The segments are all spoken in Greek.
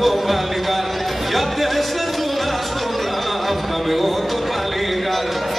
το παλικάρι γιατί σε τσούνα σκούρα με εγώ το παλικάρι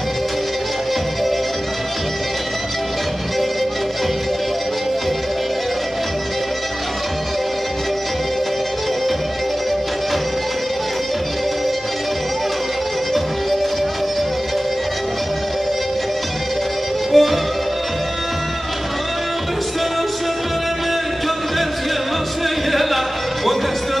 και τα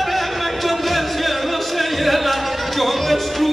έπαιρνα να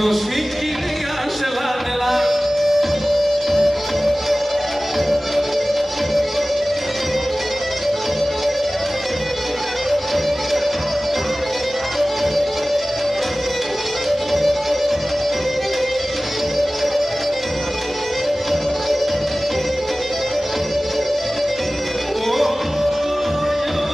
δεν γλίτωσα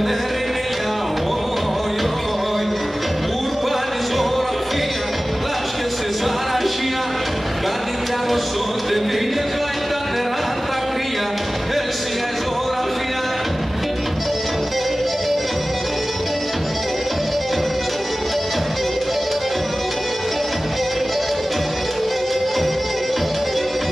내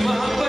Shiva.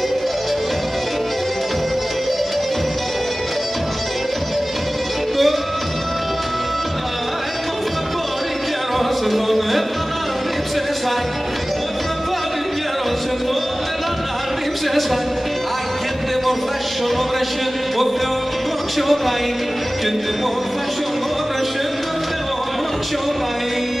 show by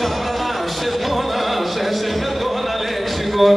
σαν σε μόνα, σε με τον αλεξικό.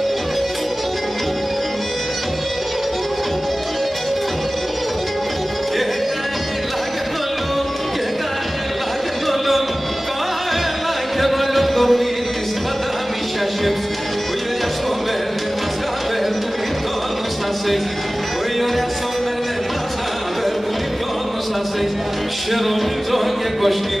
sasy, średnico je gości,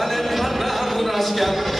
ale na na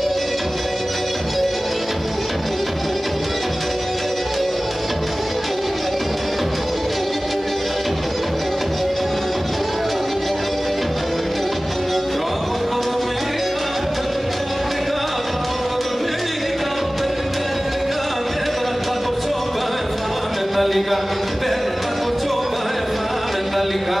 μεταλλικά. Πέρα από τσόπα τα μεταλλικά.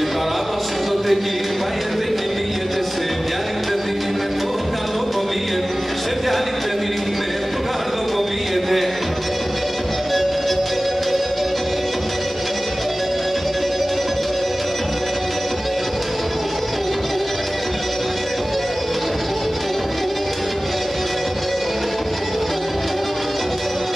Η παράπα σου τότε κύπα Εδεκυλίεται σε μια Με το καλό σε μια